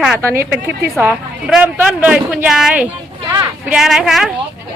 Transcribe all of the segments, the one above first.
ค่ะ ตอนนี้เป็นคลิปที่สองเริ่มต้นโดยคุณยายคุณยายอะไรคะ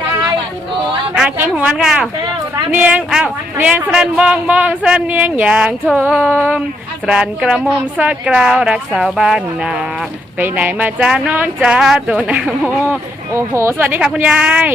ยายกินหัวอากินหวนค่ะแก้วรับเนียงเอาเนียงสรันมองมองสรันเนียงอย่างโทมสรันกระมุมสักกราวรักสาวบ้านนาไปไหนมาจ้าน้องจ้าตัวนาโมโอ้โห สวัสดีค่ะคุณยาย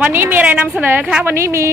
วันนี้มีอะไรนำเสนอคะวันนี้มี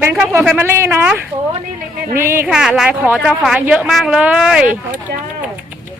เป็นครอบครัวแฟมิลี่เนาะโอ้นี่เล็กนี่ค่ะลายขอเจ้าฟ้าเยอะมากเลยๆเขาเจ้า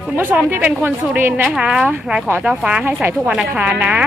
คุณผู้ชมที่เป็นคนสุรินทร์นะคะลายขอเจ้าฟ้าให้ใส่ทุกวันอังคารนะ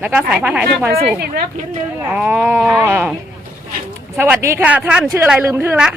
แล้วก็ใส่ผ้าไทยทุกวันศุกร์นี่เนื้อพื้นหนึ่งอะอ๋อสวัสดีค่ะท่านชื่ออะไรลืมชื่อละ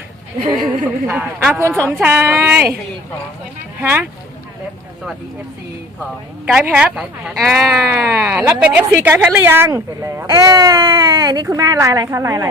อะคุณสมชายของฮะสวัสดี FC ของไกด์แพทอ่า แล้วเป็น FC ไกด์แพทหรือยัง เป็นแล้ว เอ๊ะนี่คุณแม่ลายอะไรคะลายอะไร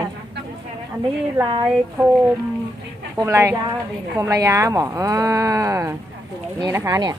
อันนี้ลายโคม โคมอะไรยาดิโคมระยะหมออ่า นี่นะคะเนี่ย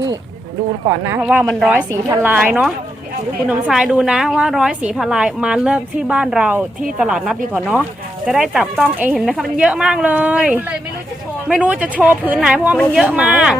นี่ดูก่อนนะว่ามันร้อยสีพันลายเนาะคุณหนมชายดูนะว่าร้อยสีพันลายมาเลิกที่บ้านเราที่ตลาดนัดดีกว่าเนาะจะได้จับต้องเองเห็นไหมคะมันเยอะมากเลย ไม่รู้จะโชว์พื้นไหนเพราะว่ามันเยอะมาก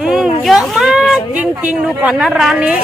อืมเยอะมาก จริง ๆ ดูก่อนนะร้านนี้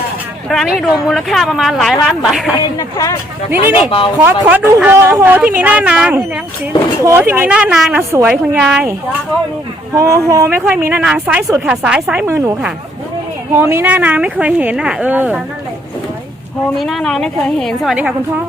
ร้านนี้รวมมูลค่าประมาณหลายล้านบาทนะคะนี่นี่นี่ขอขอดูโฮโฮที่มีหน้านางนี่แนงสีเหลืองโฮที่มีหน้านางนะสวยคุณยายโอ้นี่โฮโฮไม่ค่อยมีหน้านางซ้ายสุดค่ะซ้ายซ้ายมือหนูค่ะโฮมีหน้านางไม่เคยเห็นอะ เออนั่นแหละสวยโฮมีหน้านางไม่เคยเห็นสวัสดีค่ะคุณพ่อ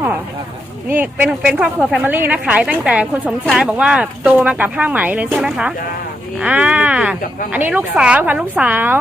นี่เป็นเป็นครอบครัวแฟมิลี่นะขายตั้งแต่คุณสมชายบอกว่าโตมากับผ้าไหมเลยใช่ไหมคะอ่า อันนี้ลูกสาวค่ะลูกสาว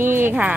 นี่ค่ะ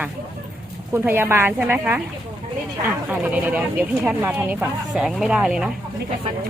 คุณพยาบาลใช่ไหมคะอะอะเดี๋ยวเดี๋ยวเดี๋ยวเดี๋ยวพี่แพทย์มาทางนี้ก่อนแสงไม่ได้เลยนะ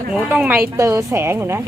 หนูต้องไมเตอร์แสงอยู่นะ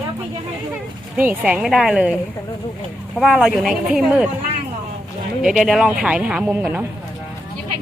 นี่แสงไม่ได้เลย เพราะว่าเราอยู่ในที่มืดเดี๋ยวเดี๋ยวเดี๋ยวลองถ่ายหามุมก่อนเนาะ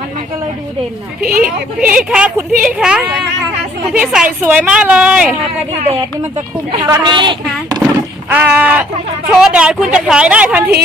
มันมันก็เลยดูเด่นอะพี่พี่คะคุณพี่คะ คุณพี่ใส่สวยมากเลยถ้ากระดีแดดนี่มันจะคุมตอนนี้อ่าโชว์แดดคุณจะขายได้ทันที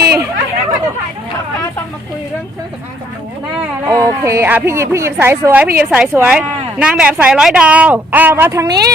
แม่โอเค อะพี่หยิบพี่หยิบสายสวย พี่หยิบสายสวยนางแบบสายร้อยดาว อ่ามาทางนี้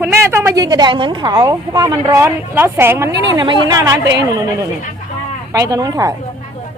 คุณแม่ต้องมายืนกับแดดเหมือนเขา เพราะว่ามันร้อน แล้วแสงมันนี่นี่เนี่ยมายืนหน้าร้านตัวเองหนูหนูหนูหนูไปตรงนู้นค่ะ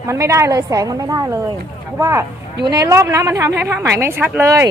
มันไม่ได้เลยแสงมันไม่ได้เลย เพราะว่าอยู่ในร่มนะมันทำให้ผ้าไหมไม่ชัดเลย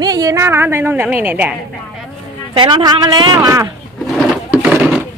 นี่ยืนหน้าร้านในตรงเนี้ยนี่เนี่ยแดดใส่รองเท้ามาแล้วอะ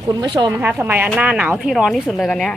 คุณผู้ชมคะทำไมอันหน้าหนาวที่ร้อนที่สุดเลยตอนเนี้ย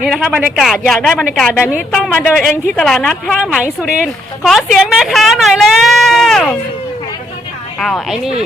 นี่นะคะบรรยากาศอยากได้บรรยากาศแบบนี้ต้องมาเดินเองที่ตลาดนัดผ้าไหมสุรินทร์ขอเสียงแม่ค้าหน่อยเร็วอ้าวไอ้นี่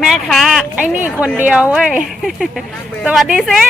แม่ค้าไอ้นี่คนเดียวเว้ย สวัสดีสิ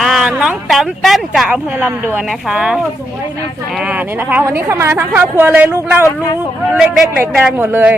อ่าน้องแต้มเต้นจากอำเภอลำดวนนะคะสวยนี่สวยอ่านี่นะคะ วันนี้เข้ามาทั้งครอบครัวเลยลูกเล่าลูกเล็กเด็กเด็กแดงหมดเลย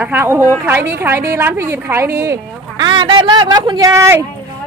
นะคะโอ้โหขายดีขายดีร้านพี่หยิบขายดี อ่าได้เลิกแล้วคุณยาย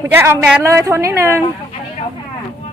คุณยายออกแดดเลยทนนิดนึง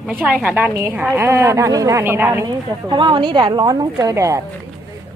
ไม่ใช่ค่ะด้านนี้ค่ะเออด้านนี้ด้านนี้ด้านนี้ เพราะว่าวันนี้แดดร้อนต้องเจอแดด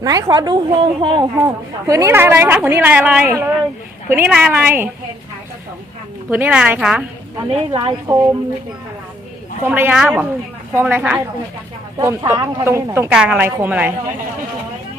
ไหนขอดูโฮโฮโฮผืนนี้ลายอะไรคะผืนนี้ลายอะไรผืนนี้ลายอะไรผืนนี้ลายอะไรคะอันนี้ลายโคมโคมระยะบ่โคมอะไรคะโคมตรงตรงตรงกลางอะไรโคมอะไร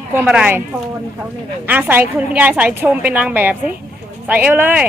โคมอะไรโทนเขาเนี่ยอะใส่คุณยายใส่ชมเป็นนางแบบสิใส่เอวเลย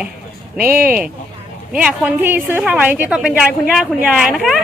นี่ เนี่ยคนที่ซื้อผ้าไหมจริงๆต้องเป็นยายคุณย่าคุณยายนะคะ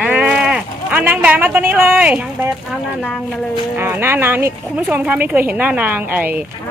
อ่า เอานางแบบมาตัวนี้เลย นางแบบเอาหน้านางมาเลยอ่าหน้านางนี่คุณผู้ชมคะไม่เคยเห็นหน้านางไอ้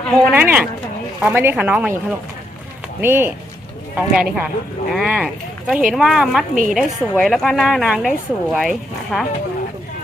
โมนะเนี่ยเอาไม่ได้ค่ะน้องมาอีกค่ะลูกนี่อองแดงนี่ค่ะอ่าจะเห็นว่ามัดหมี่ได้สวยแล้วก็หน้านางได้สวยนะคะ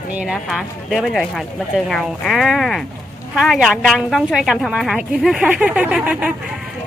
นี่นะคะ เดินไปเลยค่ะ มาเจอเงาอ่าถ้าอยากดังต้องช่วยกันทำอาหารกินนะคะ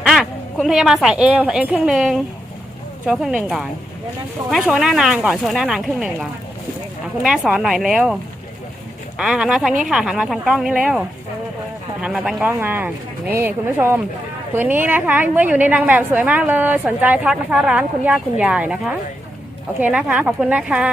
อะคุณพยาบาลใส่เอวใส่เอวครึ่งหนึ่งโชว์ครึ่งหนึ่งก่อนแม่โชว์หน้านางก่อนโชว์หน้านางครึ่งหนึ่งก่อนอะ คุณแม่สอนหน่อยเร็วอ่าหันมาทางนี้ค่ะ หันมาทางกล้องนี่เร็วหันมาทางกล้องมา นี่คุณผู้ชมผืนนี้นะคะ เมื่ออยู่ในนางแบบสวยมากเลย สนใจทักนะคะ ร้านคุณย่าคุณยายนะคะ โอเคนะคะ ขอบคุณนะคะ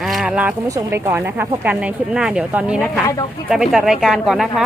อ่าลาคุณผู้ชมไปก่อนนะคะ พบกันในคลิปหน้าเดี๋ยวตอนนี้นะคะ จะไปจัดรายการก่อนนะคะ